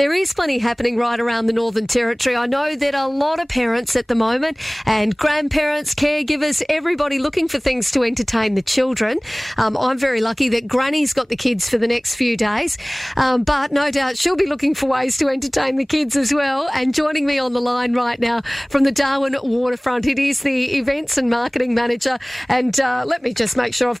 there is plenty happening right around the Northern Territory. I know that a lot of parents at the moment and grandparents, caregivers, everybody looking for things to entertain the children. Um, I'm very lucky that Granny's got the kids for the next few days, um, but no doubt she'll be looking for ways to entertain the kids as well. And joining me on the line right now from the Darwin Waterfront, it is the events and marketing manager. And uh, let me just make sure I've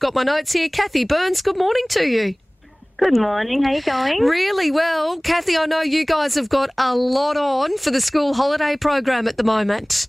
got my notes here. Kathy Burns, good morning to you. Good morning. How are you going? Really well. Kathy, I know you guys have got a lot on for the school holiday program at the moment.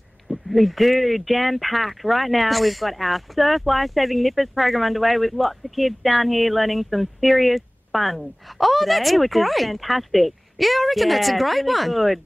We do, jam packed. Right now, we've got our Surf Life Saving Nippers program underway with lots of kids down here learning some serious fun. Oh, today, that's which great. is fantastic. Yeah, I reckon that's a great really one. Good.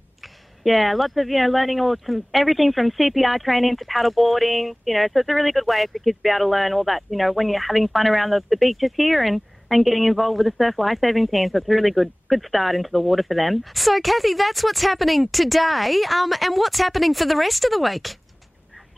Yeah, lots of you know learning all some everything from CPR training to paddleboarding. You know, so it's a really good way for kids to be able to learn all that. You know, when you're having fun around the, the beaches here and and getting involved with the surf life saving team. So it's a really good good start into the water for them. So, Kathy, that's what's happening today. Um, and what's happening for the rest of the week?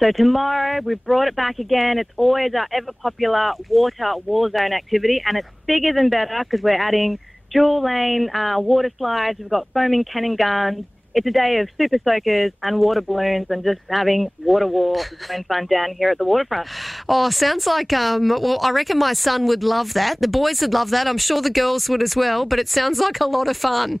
So tomorrow we've brought it back again. It's always our ever popular water war zone activity, and it's bigger than better because we're adding dual lane uh, water slides. We've got foaming cannon guns. It's a day of super soakers and water balloons and just having water war zone fun down here at the waterfront. Oh, sounds like, um, well, I reckon my son would love that. The boys would love that. I'm sure the girls would as well, but it sounds like a lot of fun.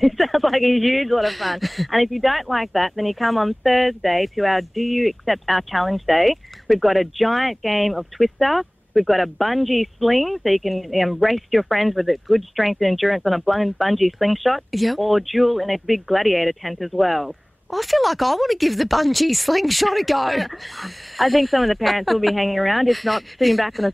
It sounds like a huge lot of fun. And if you don't like that, then you come on Thursday to our Do You Accept Our Challenge Day. We've got a giant game of Twister. We've got a bungee sling, so you can um, race your friends with a good strength and endurance on a bungee slingshot, Yep. or duel in a big gladiator tent as well. I feel like I want to give the bungee slingshot a go. I think some of the parents will be hanging around, if not sitting back on the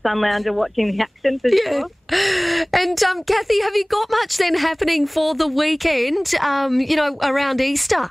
sun lounger watching the action for Yeah. sure. And um, Kathy, have you got much then happening for the weekend? Um, you know, around Easter.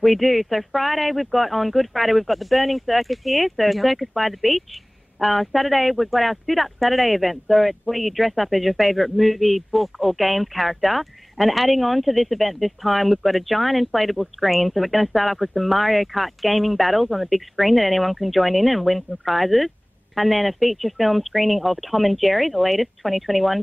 We do. So Friday we've got on Good Friday we've got the Burning Circus here. So Yep. Circus by the beach. Uh, Saturday we've got our Suit Up Saturday event. So it's where you dress up as your favourite movie, book, or games character. And adding on to this event this time, we've got a giant inflatable screen. So we're going to start off with some Mario Kart gaming battles on the big screen that anyone can join in and win some prizes. And then a feature film screening of Tom and Jerry, the latest 2021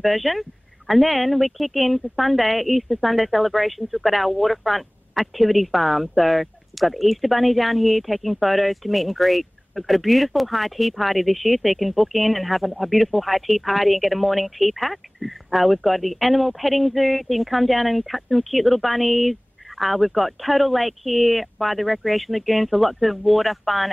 version. And then we kick in for Sunday, Easter Sunday celebrations. We've got our waterfront activity farm. So we've got the Easter Bunny down here taking photos to meet and greet. We've got a beautiful high tea party this year, so you can book in and have a, beautiful high tea party and get a morning tea pack. Uh, we've got the animal petting zoo, so you can come down and cut some cute little bunnies. Uh, we've got Turtle Lake here by the Recreation Lagoon, so lots of water fun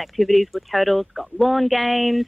activities with turtles. Got lawn games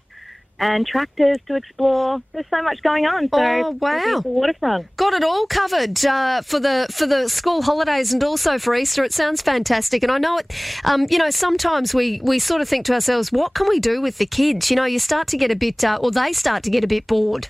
and tractors to explore. There's so much going on. So Oh, wow. waterfront. Got it all covered uh, for the for the school holidays and also for Easter. It sounds fantastic, and I know it. Um, you know, sometimes we we sort of think to ourselves, what can we do with the kids? You know, you start to get a bit, uh, or they start to get a bit bored.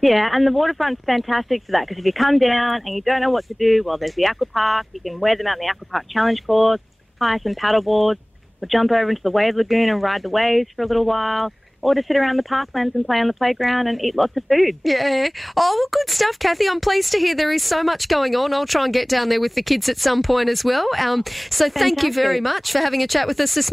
Yeah, and the waterfront's fantastic for that because if you come down and you don't know what to do, well, there's the aqua park. You can wear them out in the aqua park challenge course, hire some paddle boards, or jump over into the wave lagoon and ride the waves for a little while, or to sit around the parklands and play on the playground and eat lots of food. Yeah. Oh, well, good stuff, Kathy. I'm pleased to hear there is so much going on. I'll try and get down there with the kids at some point as well. Um, so thank you very much for having a chat with us this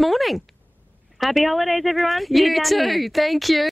morning. Happy holidays, everyone. See You here. too. Thank you.